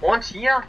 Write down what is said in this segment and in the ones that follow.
Und hier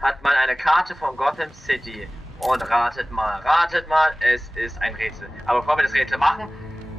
hat man eine Karte von Gotham City. Und ratet mal, ratet mal, es ist ein Rätsel. Aber bevor wir das Rätsel machen,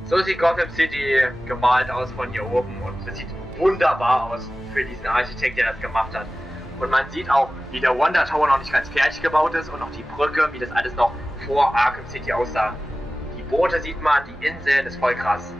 so sieht Gotham City gemalt aus von hier oben. Und es sieht wunderbar aus für diesen Architekt, der das gemacht hat. Und man sieht auch, wie der Wonder Tower noch nicht ganz fertig gebaut ist und noch die Brücke, wie das alles noch vor Arkham City aussah. Die Boote sieht man, die Inseln, ist voll krass.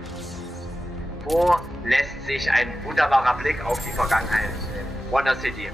Wo lässt sich ein wunderbarer Blick auf die Vergangenheit nehmen? Wonder City.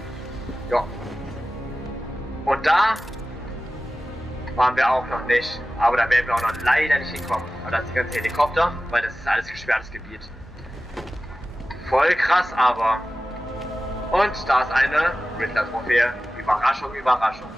Ja. Und da waren wir auch noch nicht. Aber da werden wir auch noch leider nicht hinkommen. Aber das ist die ganze Helikopter, weil das ist alles gesperrtes Gebiet. Voll krass, aber. Und da ist eine Riddler-Trophäe. Überraschung, Überraschung.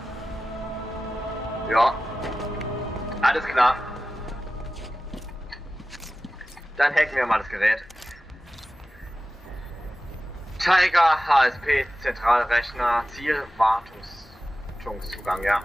Ja. Alles klar. Dann hacken wir mal das Gerät. Tiger HSP Zentralrechner Ziel Wartungszugang, ja.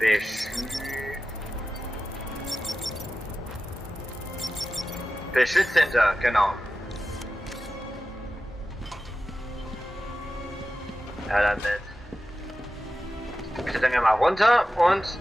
Beschü Beschützender, genau. Ja, dann klettern wir mal runter und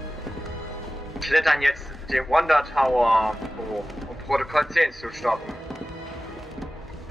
klettern jetzt den Wonder Tower hoch, um Protokoll 10 zu stoppen.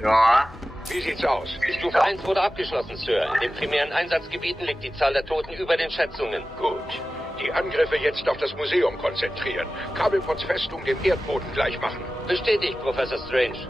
Ja. Wie sieht's aus? Stufe 1 wurde abgeschlossen, Sir. In den primären Einsatzgebieten liegt die Zahl der Toten über den Schätzungen. Gut. Die Angriffe jetzt auf das Museum konzentrieren. Kabelpots Festung dem Erdboden gleich machen. Bestätigt, Professor Strange.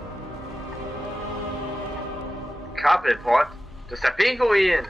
Kabelpot? Das ist der Pinguin!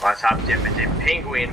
Was habt ihr mit dem Pinguin?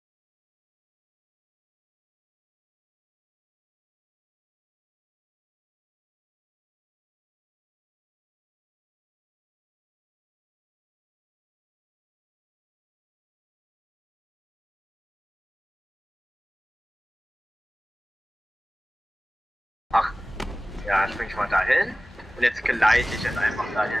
Ja, spring ich mal dahin. Und jetzt gleite ich es einfach dahin.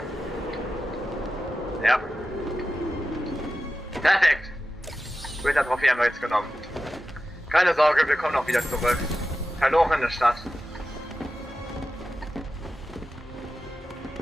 Ja. Perfekt. Winter Trophäe haben wir jetzt genommen. Keine Sorge, wir kommen auch wieder zurück. Verlorene Stadt.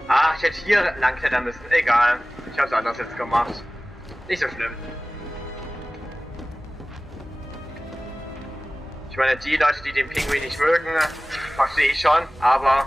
Ah, ich hätte hier lang klettern müssen. Egal. Ich habe es anders jetzt gemacht. Nicht so schlimm. Ich meine, die Leute, die den Pinguin nicht mögen, verstehe ich schon, aber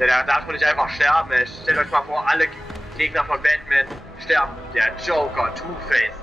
der, darf nicht einfach sterben. Stellt euch mal vor, alle Gegner von Batman sterben. Der Joker, Two-Face,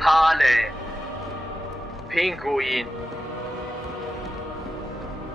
Harley, Pinguin,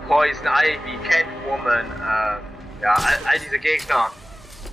Poison Ivy, Catwoman, äh, ja, all, all diese Gegner.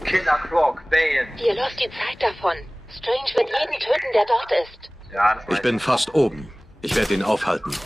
Killer Croc, Bane. Dir läuft die Zeit davon. Strange wird jeden töten, der dort ist. Ja, das Ich bin fast oben. Ich werde ihn aufhalten.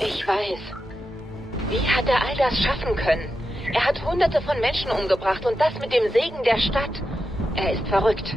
Ich weiß. Wie hat er all das schaffen können? Er hat hunderte von Menschen umgebracht und das mit dem Segen der Stadt. Er ist verrückt.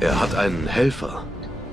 Er hat einen Helfer.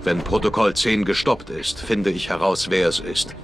Wenn Protokoll 10 gestoppt ist, finde ich heraus, wer es ist.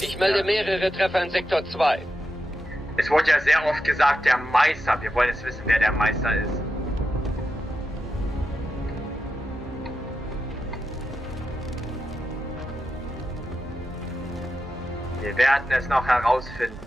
Ich melde mehrere Treffer in Sektor 2. Es wurde ja sehr oft gesagt, der Meister. Wir wollen jetzt wissen, wer der Meister ist. Wir werden es noch herausfinden.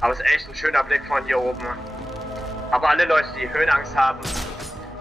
Aber es ist echt ein schöner Blick von hier oben. Aber alle Leute, die Höhenangst haben,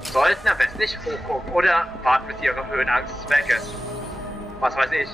sollten am besten nicht hochgucken oder warten, bis ihre Höhenangst weg ist. Was weiß ich.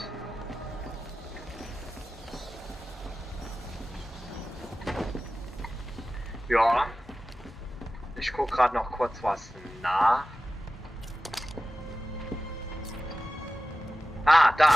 Ja. Ich guck gerade noch kurz was nach. Ah, da.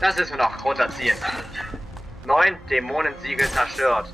Das ist wir noch runterziehen. Neun Dämonensiegel zerstört.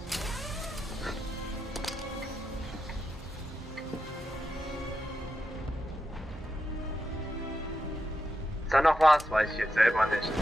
Ist da noch was? Weiß ich jetzt selber nicht.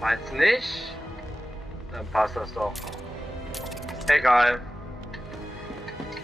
Meinst nicht? Dann passt das doch. Egal.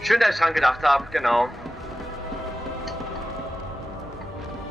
Schön, dass ich dran gedacht habe, genau.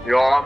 Ja.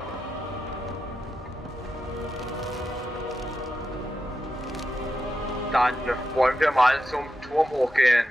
Dann wollen wir mal zum Turm hochgehen.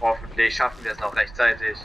Hoffentlich schaffen wir es noch rechtzeitig.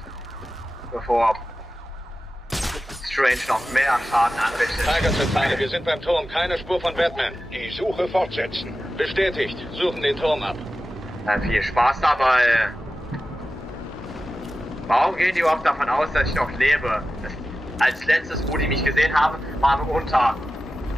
Bevor Strange noch mehr Schaden anrichtet. Tigerzentrale, wir sind beim Turm. Keine Spur von Batman. Die Suche fortsetzen. Bestätigt. Suchen den Turm ab. Dann viel Spaß dabei. Warum gehen die überhaupt davon aus, dass ich noch lebe? Das, als letztes, wo die mich gesehen haben, waren unter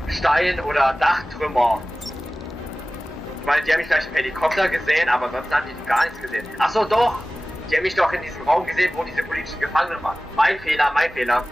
Stein oder Dachtrümmer. Ich meine, die haben mich vielleicht im Helikopter gesehen, aber sonst haben die gar nichts gesehen. Ach so, doch! Die haben mich doch in diesem Raum gesehen, wo diese politischen Gefangenen waren. Mein Fehler, mein Fehler.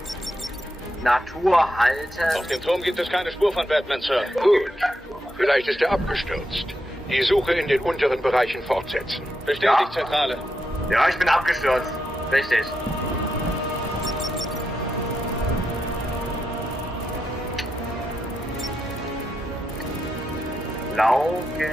Natur halten. Auf dem Turm gibt es keine Spur von Batman, Sir. Gut. Vielleicht ist er abgestürzt. Die Suche in den unteren Bereichen fortsetzen. Bestätigt, Ja. Zentrale. Ja, ich bin abgestürzt. Richtig. Lauge.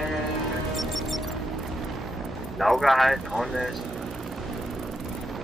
Lauge halten auch nicht.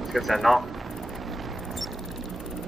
Was gibt's denn noch?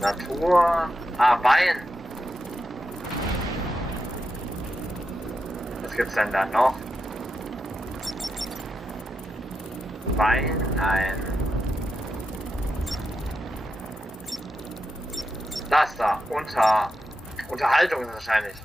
Natur. Ah, Wein. Was gibt's denn da noch? Wein? Nein. Das da. Unter. Unterhaltung ist wahrscheinlich.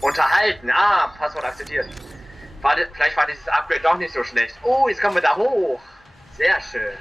Unterhalten. Ah, Passwort akzeptiert. War, vielleicht war dieses Upgrade doch nicht so schlecht. Oh, jetzt kommen wir da hoch. Sehr schön.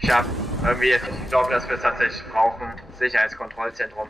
Ich hab irgendwie jetzt nicht geglaubt, dass wir es tatsächlich brauchen. Sicherheitskontrollzentrum.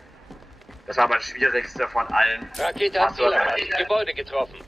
Das war aber das Schwierigste von allen. Rakete hat erreicht. Gebäude getroffen.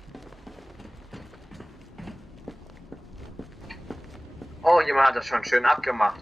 Oh, jemand hat das schon schön abgemacht.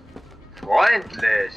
Freundlich.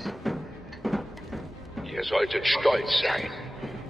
Ihr solltet stolz sein.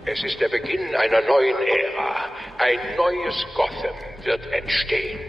Es ist der Beginn einer neuen Ära. Ein neues Gotham wird entstehen.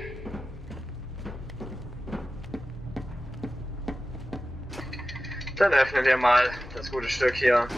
Dann öffnen wir mal das gute Stück hier.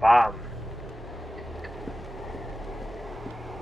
Bam.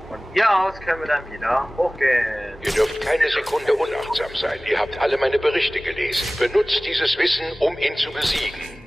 Von hier aus können wir dann wieder hochgehen. Ihr dürft keine Sekunde unachtsam sein. Ihr habt alle meine Berichte gelesen. Benutzt dieses Wissen, um ihn zu besiegen.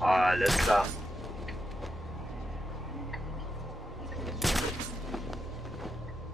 Alles klar.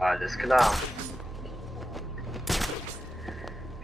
Alles klar.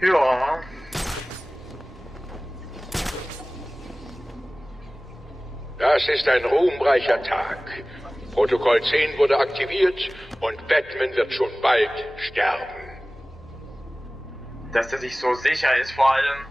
Ja. Das ist ein ruhmreicher Tag. Protokoll 10 wurde aktiviert und Batman wird schon bald sterben. Dass er sich so sicher ist vor allem,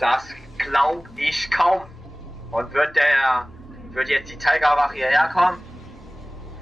das glaube ich kaum. Und wird der, wird jetzt die Tigerwache hierher kommen?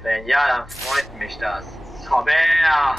Wenn ja, dann freut mich das. Komm her!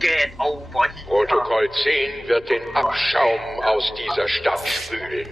Get over here! Protokoll 10 wird den Abschaum aus dieser Stadt spülen.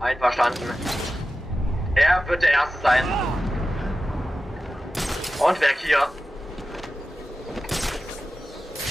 Einverstanden. Er wird der Erste sein. Und weg hier.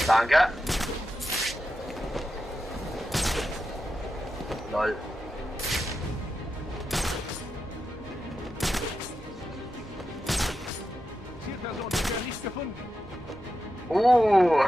Danke. Lol. Uh.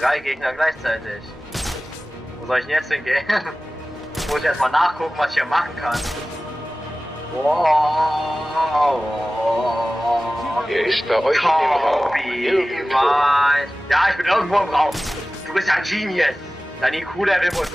Drei Gegner gleichzeitig. Wo soll ich denn jetzt hingehen? Muss ich erstmal nachgucken, was ich hier machen kann. Wow. Er ist bei euch in dem Raum. Irgendwo. Ja, ich bin irgendwo im Raum. Du bist ein Genius. Dein IQ-Level muss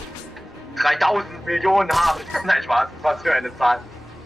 3000 Millionen haben. Nein, Spaß. Was für eine Zahl.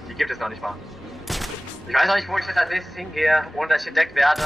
Die gibt es noch nicht mal. Ich weiß noch nicht, wo ich jetzt als nächstes hingehe, ohne dass ich entdeckt werde.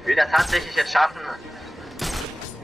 Ich will das tatsächlich jetzt schaffen.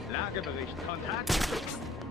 Lagebericht. Kontakt.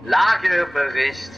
Lagebericht.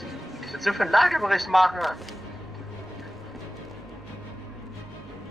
Was willst du für einen Lagebericht machen?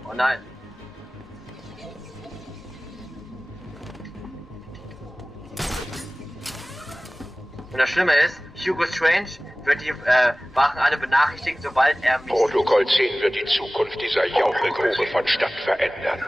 Oh nein. Und das Schlimme ist, Hugo Strange wird die äh, Wachen alle benachrichtigen, sobald er mich... Protokoll 10 wird die Zukunft dieser Jauchegrube von Stadt verändern.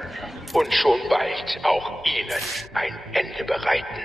Und schon bald auch Ihnen ein Ende bereiten.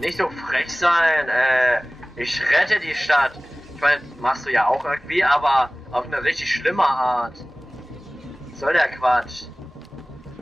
Nicht so frech sein, äh, ich rette die Stadt. Ich meine, machst du ja auch irgendwie, aber auf eine richtig schlimme Art. Soll der Quatsch?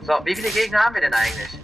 So, wie viele Gegner haben wir denn eigentlich?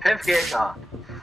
Fünf Gegner.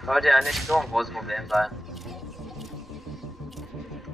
Sollte ja nicht so ein großes Problem sein.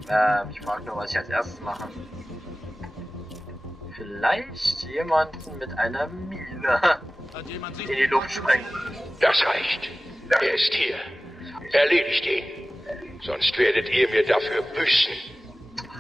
Ähm, ich frage nur, was ich als erstes mache. Vielleicht jemanden mit einer Mine in die Luft sprengen. Das reicht. Er ist hier. Erledigt ihn. Sonst werdet ihr mir dafür büßen.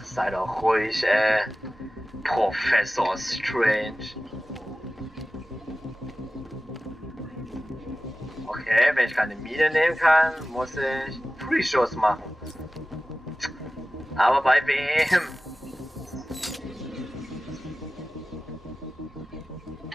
Sei doch ruhig, äh. Professor Strange. Okay, wenn ich keine Mine nehmen kann, muss ich Pre-Schuss machen. Aber bei wem?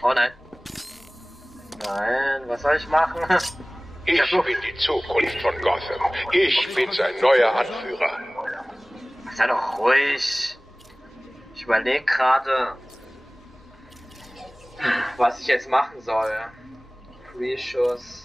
Oh nein. Nein, was soll ich machen? Ich bin die Zukunft von Gotham. Ich bin sein neuer Anführer. Sei doch ruhig. Ich überlege gerade, was ich jetzt machen soll. Pre-Schuss.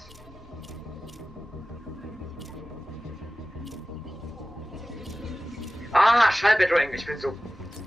Ah, Schallbattering. Ich bin so,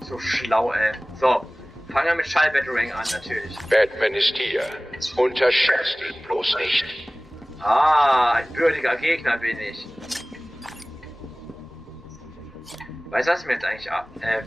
so schlau, ey. So, fangen wir mit Schallbattering an, natürlich. Batman ist hier. Unterschätzt ihn bloß nicht. Ah, ein würdiger Gegner bin ich. Weißt du, was mir jetzt eigentlich ab... Äh, äh,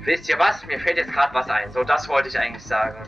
wisst ihr was? Mir fällt jetzt gerade was ein. So, das wollte ich eigentlich sagen.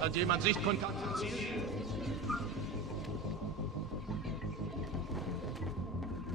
Hat jemand Sichtkontakt zum Ziel?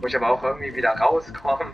Muss ich aber auch irgendwie wieder rauskommen.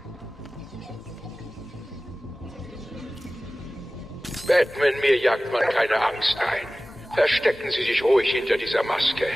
Batman, mir jagt man keine Angst ein. Verstecken Sie sich ruhig hinter dieser Maske.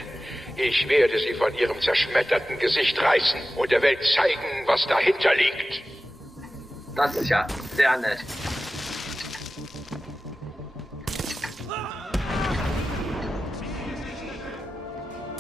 Ich werde Sie von Ihrem zerschmetterten Gesicht reißen und der Welt zeigen, was dahinter liegt. Das ist ja sehr nett.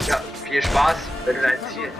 Ja, viel Spaß, wenn du dein Ziel.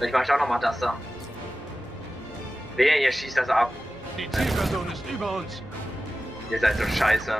Hier lang. Ich auch nochmal das da. Wer, ihr schießt das ab. Die Zielperson ist über uns. Ihr seid so scheiße.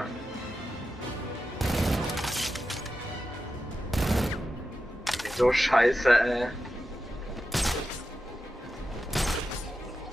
So scheiße, ey.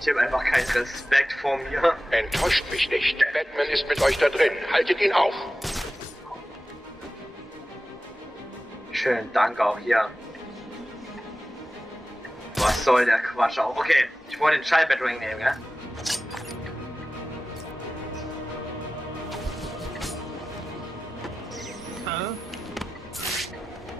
Ich habe einfach keinen Respekt vor mir. Enttäuscht mich nicht. Batman ist mit euch da drin. Haltet ihn auf. Schönen Dank auch hier. Was soll der Quatsch auch? Okay, ich wollte den Schallbattering nehmen, gell?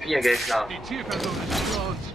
Vier Gegner. Die Zielperson ist über uns.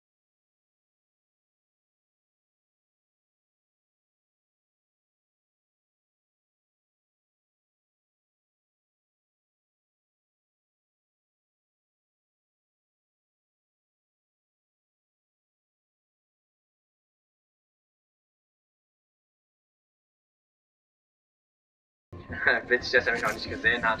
Witzig, dass er mich noch nicht gesehen hat.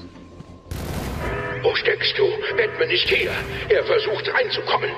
Wo steckst du? Batman ist hier. Er versucht reinzukommen.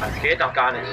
Das geht doch gar nicht.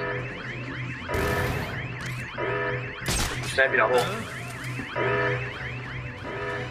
Schnell wieder hoch.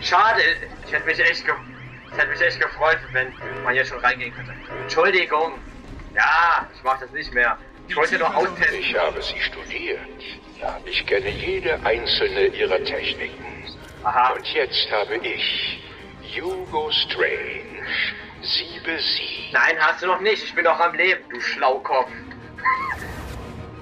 Schade, ich hätte mich echt ge ich hätte mich echt gefreut, wenn man hier schon reingehen könnte. Entschuldigung. Ja, ich mach das nicht mehr. Ich wollte nur austesten. Ich habe sie studiert. Ich kenne jede einzelne ihrer Techniken. Aha. Und jetzt habe ich Hugo Strange. Sie besiegt. Nein, hast du noch nicht. Ich bin noch am Leben, du Schlaukopf.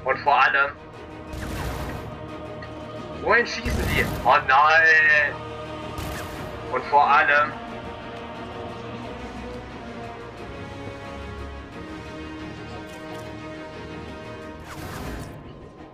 Und vor allem. Wohin schießen die? Oh nein! Und vor allem.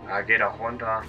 Ah, geh doch runter.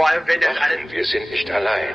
Vor allem, wenn der alle... Wir sind nicht allein.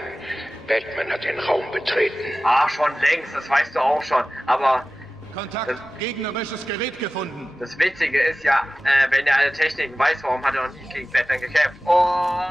Batman hat den Raum betreten. Ah, schon längst, das weißt du auch schon. Aber Kontakt, gegnerisches Gerät gefunden. das Witzige ist ja, äh, wenn er alle Techniken weiß, warum hat er noch nie gegen Batman gekämpft? Oh!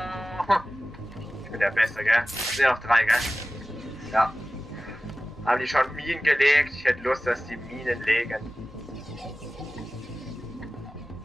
Ich bin der Beste, gell? Es sind noch drei, gell? Ja. Haben die schon Minen gelegt? Ich hätte Lust, dass die Minen legen.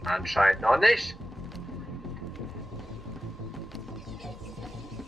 Anscheinend noch nicht.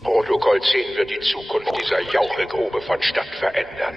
Protokoll 10 wird die Zukunft dieser Jauchegrube von Stadt verändern.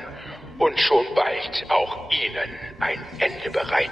Und schon bald auch Ihnen ein Ende bereiten.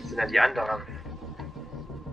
Das sind ja die anderen.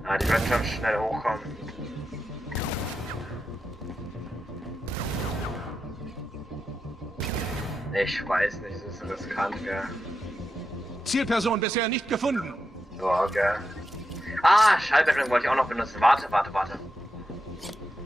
Ah, die werden schon schnell hochkommen. Ich weiß nicht, das ist riskant, gell? Zielperson bisher nicht gefunden. Ja, gell. Ah, Schallbeschränkung wollte ich auch noch benutzen. Warte, warte, warte.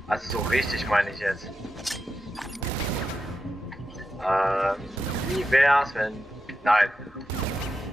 Also so richtig meine ich jetzt. Ähm, wie wär's, wenn... Nein.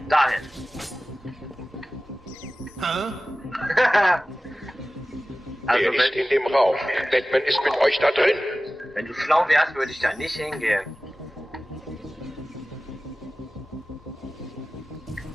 Dahin. Hä? also er ist wenn, in dem Raum. Batman ist mit euch da drin. wenn du schlau wärst, würde ich da nicht hingehen.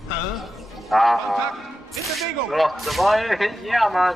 Hä? Aha. In Bewegung. Nur noch zwei. Ja, Mann.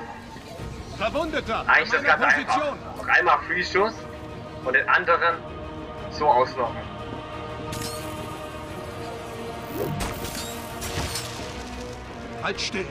Verwundeter. Eigentlich das Ganze einfach. Noch einmal Freeschuss und den anderen so auslocken. Halt still.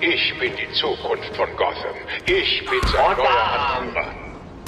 Ich bin die Zukunft von Gotham. Ich bin sein Und neuer.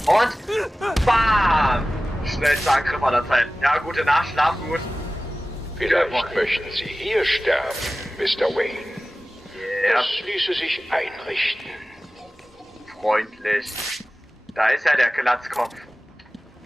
Und BAM! Schnellster Angriff aller Zeiten. Ja, gute Nacht, schlaf gut. Vielleicht möchten Sie hier sterben, Mr. Wayne. Das ließe sich einrichten. freundlich. Da ist ja der Glatzkopf.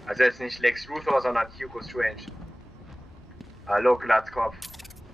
Also jetzt nicht Lex Luthor, sondern Hugo Strange. Hallo, Glatzkopf.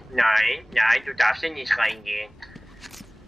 Nein, nein, du darfst hier nicht reingehen.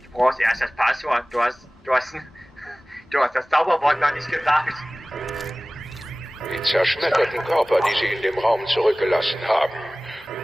Du brauchst erst das Passwort. Du hast, du hast, du hast das Zauberwort noch nicht gesagt. Die zerschmetterten Körper, die Sie in dem Raum zurückgelassen haben,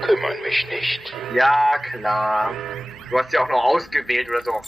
kümmern mich nicht. Ja, klar. Du hast ja auch noch ausgewählt oder so.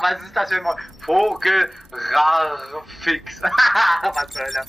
Was ist das für ein Vogelrarfix? Was soll das?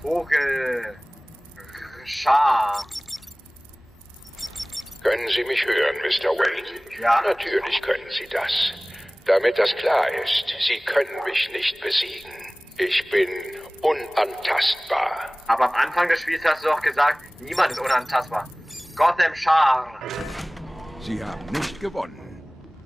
Vogel. Schar. Können Sie mich hören, Mr. Wayne? Ja. Natürlich können Sie das. Damit das klar ist, Sie können mich nicht besiegen. Ich bin unantastbar. Aber am Anfang des Spiels hast du doch gesagt, niemand ist unantastbar. Gotham Char. Sie haben nicht gewonnen.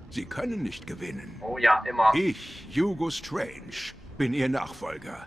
Sie können nicht gewinnen. Oh ja, immer. Ich, Hugo Strange, bin Ihr Nachfolger.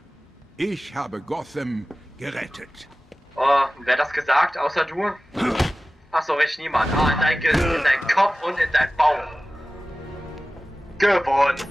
Ich habe Gotham gerettet. Oh, wer das gesagt, außer du? Ach so, recht niemand. Ah, in dein, Ge in dein Kopf und in dein Bauch. Gewonnen.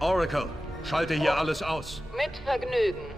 Oracle, schalte hier alles aus. Mit Vergnügen.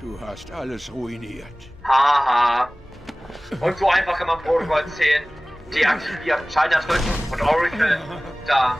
Du hast alles ruiniert. Haha. Und so einfach kann man Protokoll 10 deaktivieren, Schalter drücken und Oracle da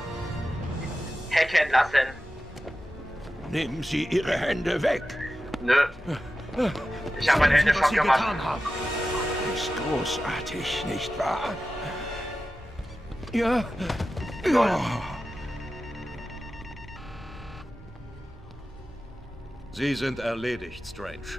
hacken lassen. Nehmen Sie Ihre Hände weg. Nö. Ich habe meine Hände Was schon Sie gemacht. getan haben. Ist großartig, nicht wahr? Ja. Ja. Sie sind erledigt, Strange.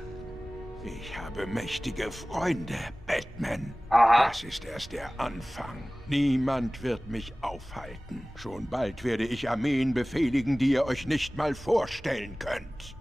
Ich habe mächtige Freunde, Batman. Aha. Das ist erst der Anfang. Niemand wird mich aufhalten. Schon bald werde ich Armeen befehligen, die ihr euch nicht mal vorstellen könnt.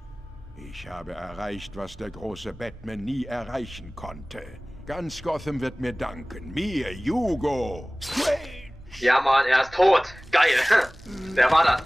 Ich habe erreicht, was der große Batman nie erreichen konnte. Ganz Gotham wird mir danken. Mir, Hugo. Strange. Ja, Mann, er ist tot. Geil. Wer war das?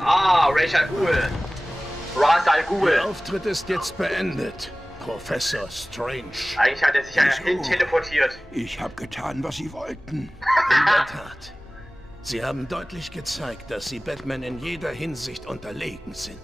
Ah, Rachel Ghul. Ra's al Ghul. Ihr Auftritt ist jetzt beendet, Professor Strange. Eigentlich hat er sich ja hin teleportiert. Ich habe getan, was sie wollten. In der Tat. Sie haben deutlich gezeigt, dass Sie Batman in jeder Hinsicht unterlegen sind.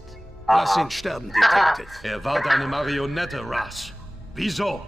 Lass ihn sterben, Detective. Er war deine Marionette, Ras. Wieso?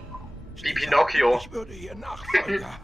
Wie Pinocchio. Ich würde ihr Nachfolger.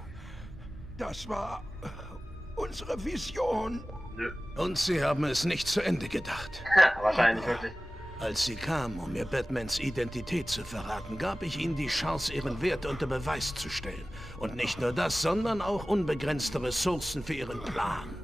Das war unsere Vision. Und Sie haben es nicht zu Ende gedacht. Wahrscheinlich wirklich. Als sie kam, um mir Batmans Identität zu verraten, gab ich ihnen die Chance, ihren Wert unter Beweis zu stellen. Und nicht nur das, sondern auch unbegrenzte Ressourcen für ihren Plan.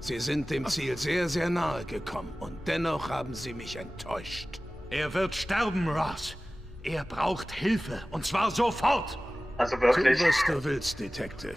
Sie sind dem Ziel sehr, sehr nahe gekommen und dennoch haben sie mich enttäuscht. Er wird sterben, Ross. Er braucht Hilfe und zwar sofort. Also Tu, wirklich. was du willst, Detective.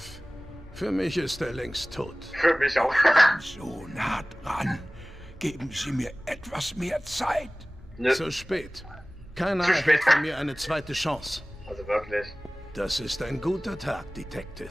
Für mich ist er längst tot. Für mich auch. So nah dran. Geben Sie mir etwas mehr Zeit. Nö. Zu spät. Keiner Zu spät. erhält von mir eine zweite Chance. Also wirklich. Das ist ein guter Tag, Detective.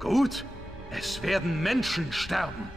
Gut. Es werden Menschen sterben.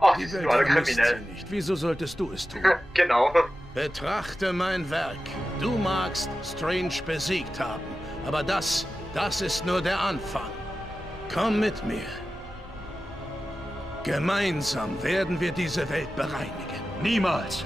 Ach, die Die sind alle kriminell. nicht. Wieso solltest du es tun? Genau. Betrachte mein Werk. Du magst Strange besiegt haben, aber das, das ist nur der Anfang. Komm mit mir. Gemeinsam werden wir diese Welt bereinigen. Niemals.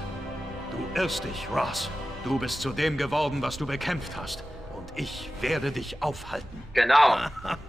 Du irrst dich, Ross. Du bist zu dem geworden, was du bekämpft hast. Und ich werde dich aufhalten. Genau.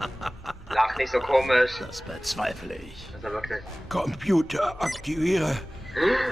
Lach nicht so komisch. Das bezweifle ich. Also wirklich. Computer aktiviere.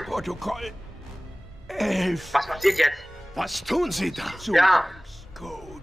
Protokoll 11. Was passiert jetzt? Was tun Sie da? Ja. Code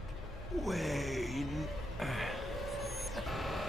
Wayne.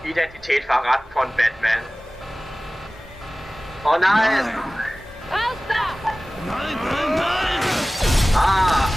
Identität verraten von Batman. Oh nein! Raus da! Nein, nein, nein! Ah!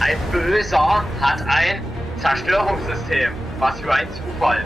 Ein Böser hat ein Zerstörungssystem. Was für ein Zufall.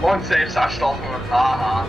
Und selbst erstochen. Haha.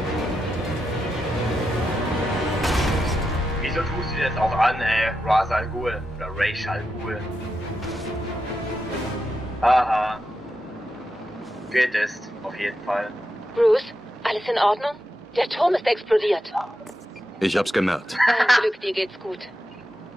Wieso tust du dir das auch an, ey? Ra's al Ghul. Oder Raish al Ghul. Haha. Geht ist, auf jeden Fall. Bruce, alles in Ordnung? Der Turm ist explodiert. Ich hab's gemerkt. Ein Glück, dir geht's gut.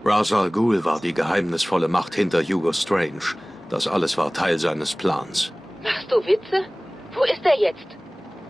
Ra's al Ghul war die geheimnisvolle Macht hinter Hugo Strange. Das alles war Teil seines Plans. Machst du Witze? Wo ist er jetzt?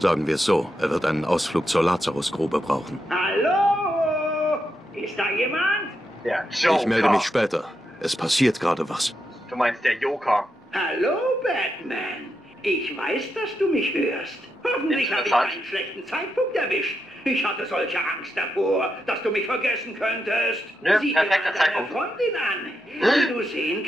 Sagen wir es so, er wird einen Ausflug zur Lazarusgrube brauchen. Hallo? Ist da jemand? Der Joker. Ich melde mich später. Es passiert gerade was. Du meinst der Joker. Hallo, Batman. Ich weiß, dass du mich hörst. Hoffentlich habe ich keinen schlechten Zeitpunkt erwischt. Ich hatte solche Angst davor, dass du mich vergessen könntest. Nö, Sieh dir deine Zeitpunkt. Freundin an. Wie du sehen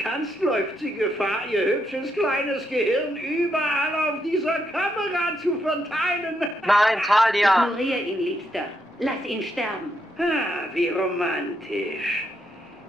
kannst, läuft sie Gefahr, ihr hübsches kleines Gehirn überall auf dieser Kamera zu verteilen. Nein, Talia! Ignoriere ihn, Liebster. Lass ihn sterben. Ah, wie romantisch.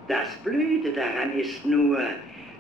Das Blöde daran ist nur,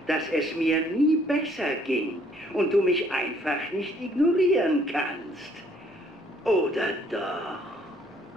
dass es mir nie besser ging und du mich einfach nicht ignorieren kannst. Oder doch?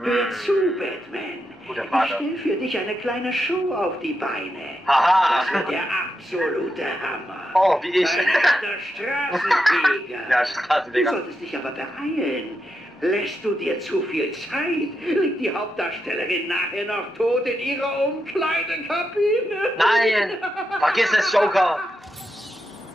Hör zu, Batman. Ich stell für dich eine kleine Show auf die Beine. Haha. Das wird der absolute Hammer. Oh, wie ich. Ein echter Straßenfeger. Ja, Du Straßenweger. solltest dich aber beeilen. Lässt du dir zu viel Zeit, liegt die Hauptdarstellerin nachher noch tot in ihrer Umkleidekabine. Nein! Vergiss es, Joker!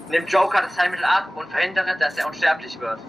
Nimm Joker das Heilmittel ab und verhindere, dass er unsterblich wird.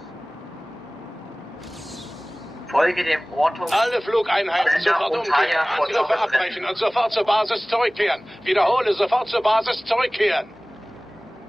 Folge dem Ortung. Alle Flugeinheiten sofort umkehren, Angriffe abbrechen und sofort zur Basis zurückkehren. Wiederhole, sofort zur Basis zurückkehren.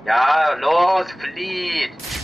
Ja, los, flieht!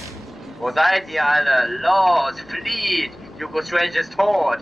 Wo seid ihr alle? Los, flieht! Hugo Strange ist tot!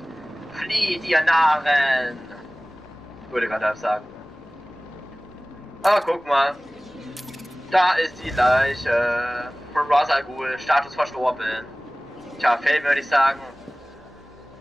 Flieht, ihr Narren! Würde gerade halb sagen. Ah, guck mal. Da ist die Leiche von Ghul, Status verstorben. Tja, Fail würde ich sagen.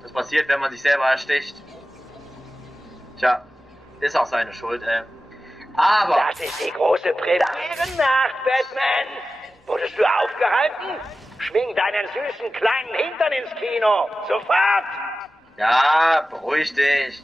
Das passiert, wenn man sich selber ersticht. Tja, ist auch seine Schuld, ey. Aber... Das ist die große Premierennacht, Batman. Wurdest du aufgehalten? Schwing deinen süßen kleinen Hintern ins Kino. Sofort! Ja, beruhig dich.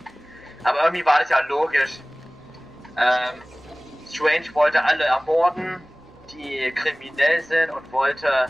Aber irgendwie war das ja logisch. Ähm, Strange wollte alle ermorden, die kriminell sind und wollte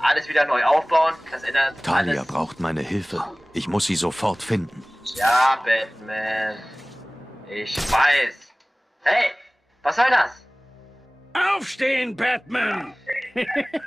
alles wieder neu aufbauen. Das ändert Talia alles. braucht meine Hilfe. Ich muss sie sofort finden. Ja, Batman. Ich weiß. Hey, was soll das? Aufstehen, Batman!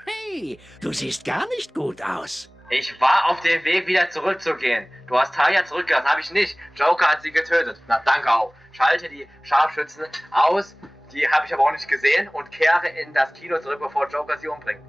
Hey, du siehst gar nicht gut aus. Ich war auf dem Weg, wieder zurückzugehen. Du hast Talia zurückgelassen, habe ich nicht. Joker hat sie getötet. Na, danke auch. Schalte die Scharfschützen aus. Die habe ich aber auch nicht gesehen und kehre in das Kino zurück, bevor Joker sie umbringt.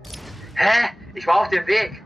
Hä? Ich war auf dem Weg.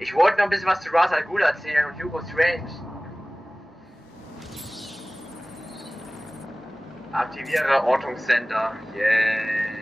Ich wollte noch ein bisschen was zu Ra's al Ghul erzählen und Hugo Strange. Aktiviere Ortungssender. Yeah.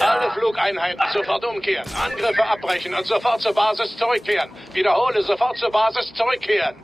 Alle Flugeinheiten sofort umkehren. Angriffe abbrechen und sofort zur Basis zurückkehren. Wiederhole, sofort zur Basis zurückkehren.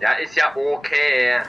Ja, ist ja okay.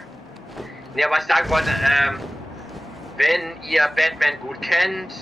Ja, was ich sagen wollte, ähm, wenn ihr Batman gut kennt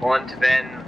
und wenn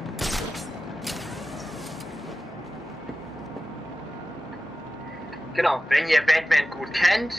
genau, wenn ihr Batman gut kennt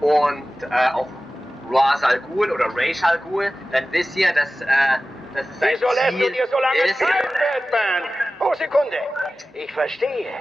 und äh, auch Ra's al Ghul oder Ra's al Ghul, dann wisst ihr, dass, äh, dass es Wieso lässt Ziel du dir so lange ist, Zeit, Batman? Oh, Sekunde. Ich verstehe.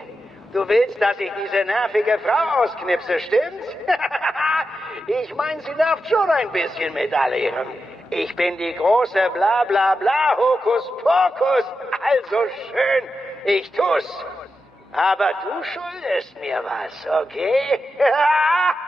Du willst, dass ich diese nervige Frau ausknipse, stimmt's? ich meine, sie darf schon ein bisschen mit all ihrem. Ich bin die große bla bla bla Hokuspokus. Also schön, ich tu's. Aber du schuldest mir was, okay?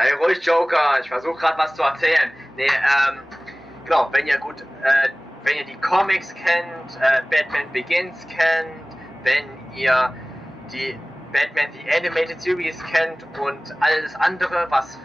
Sei ruhig, Joker. Ich versuche gerade was zu erzählen. Nee, ähm, genau, wenn ihr gut, äh, wenn ihr die Comics kennt, äh, Batman Begins kennt, wenn ihr die Batman The Animated Series kennt und alles andere, was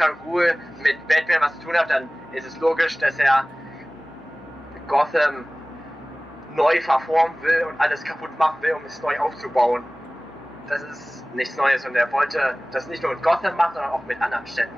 al Ghul mit Batman was zu tun hat, dann ist es logisch, dass er Gotham neu verformen will und alles kaputt machen will, um es neu aufzubauen. Das ist nichts Neues und er wollte das nicht nur in Gotham machen, sondern auch mit anderen Städten.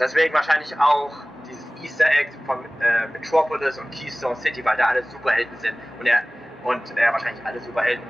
Deswegen wahrscheinlich auch dieses Easter Egg von äh, Metropolis und Keystone City, weil da alle Superhelden sind und er und er wahrscheinlich alle Superhelden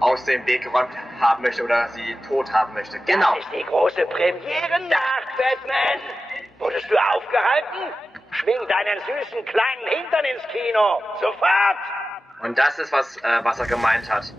aus dem Weg geräumt haben möchte oder sie tot haben möchte. Genau. Das ist die große Premierennacht, Batman. Wurdest du aufgehalten? Schwing deinen süßen kleinen Hintern ins Kino. Sofort! Und das ist, was, äh, was er gemeint hat.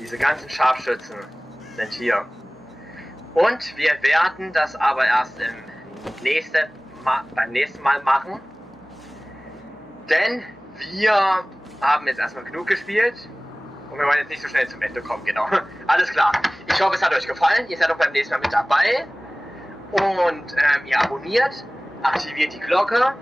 Diese ganzen Scharfschützen sind hier. Und wir werden das aber erst im nächsten Ma beim nächsten Mal machen. Denn wir haben jetzt erstmal genug gespielt. Und wir wollen jetzt nicht so schnell zum Ende kommen, genau. Alles klar. Ich hoffe, es hat euch gefallen. Ihr seid auch beim nächsten Mal mit dabei. Und ähm, ihr abonniert, aktiviert die Glocke,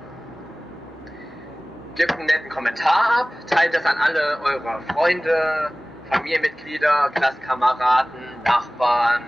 gebt einen netten Kommentar ab, teilt das an alle eure Freunde, Familienmitglieder, Klassenkameraden, Nachbarn,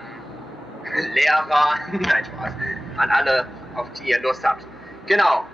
Lehrer, nein Spaß, an alle, auf die ihr Lust habt. Genau.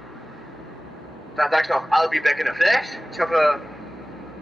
Dann sag ich noch, I'll be back in a flash. Ich hoffe,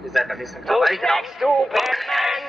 ihr seid beim nächsten Mal dabei. steckst du, Batman?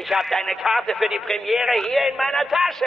Ich habe deine Karte für die Premiere hier in meiner Tasche.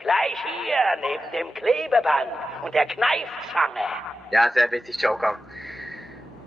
Gleich hier, neben dem Klebeband und der Kneifzange. Ja, sehr witzig, Joker.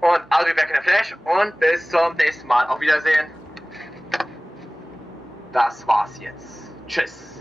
Und I'll be back in a flash und bis zum nächsten Mal. Auf Wiedersehen. Das war's jetzt. Tschüss.